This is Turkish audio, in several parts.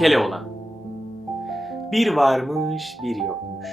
Keloğlan Bir varmış bir yokmuş.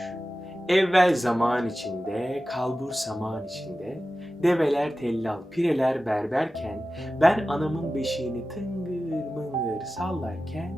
Evvel zaman içinde, kalbur saman içinde, develer tellal, pireler berberken, ben anamın beşiğini tıngır mıngır sallarken,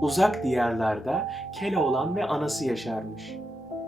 uzak diyarlarda Keloğlan ve anası yaşarmış.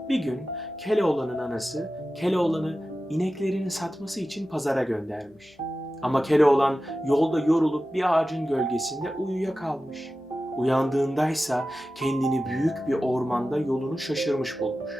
Bir gün Keloğlan'ın anası, Keloğlan'ı ineklerini satması için pazara göndermiş. Ama Keloğlan yolda yorulup bir ağacın gölgesinde uyuyakalmış. Uyandığındaysa kendini büyük bir ormanda yolunu şaşırmış bulmuş.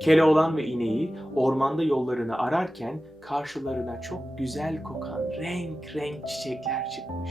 Keloğlan ve ineği ormanda yollarını ararken karşılarına çok güzel kokan renk renk çiçekler çıkmış.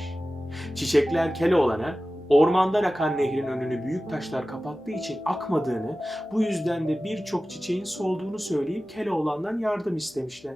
Çiçekler Keloğlan'a ormandan akan nehrin önünü büyük taşlar kapattığı için akmadığını, bu yüzden de birçok çiçeğin solduğunu söyleyip Keloğlan'dan yardım istemişler.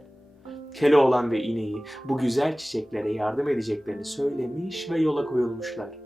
Keloğlan ve ineği bu güzel çiçeklere yardım edeceklerini söylemiş ve yola koyulmuşlar.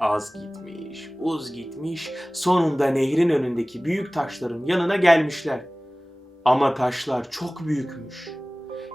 Az gitmiş, uz gitmiş, sonunda nehrin önündeki büyük taşların yanına gelmişler. Ama taşlar çok büyükmüş.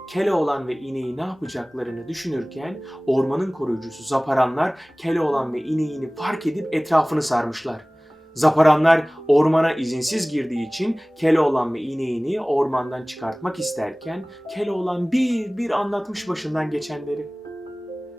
Keloğlan ve ineği ne yapacaklarını düşünürken ormanın koruyucusu Zaparanlar Keloğlan ve ineğini fark edip etrafını sarmışlar. Zaparanlar ormana izinsiz girdiği için Keloğlan ve ineğini ormandan çıkartmak isterken Keloğlan bir bir anlatmış başından geçenleri.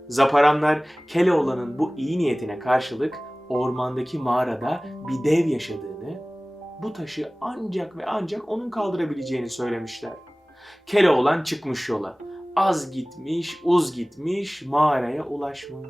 Zaparanlar Keloğlan'ın bu iyi niyetine karşılık ormandaki mağarada bir dev yaşadığını, bu taşı ancak ve ancak onun kaldırabileceğini söylemişler. Keloğlan çıkmış yola. Az gitmiş, uz gitmiş, mağaraya ulaşmış.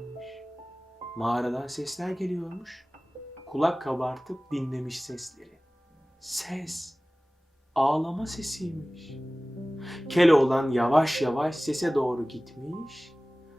Mağaradan sesler geliyormuş. Kulak kabartıp dinlemiş sesleri. Ses, ağlama sesiymiş. Keloğlan yavaş yavaş sese doğru gitmiş.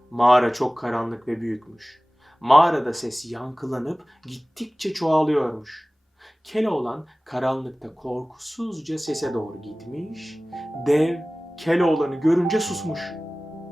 Mağara çok karanlık ve büyükmüş. Mağarada ses yankılanıp gittikçe çoğalıyormuş. Keloğlan karanlıkta korkusuzca sese doğru gitmiş. Dev Keloğlan'ı görünce susmuş.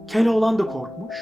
Keloğlan da korkmuş.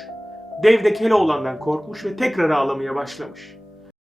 Dev de Keloğlan'dan korkmuş ve tekrar ağlamaya başlamış.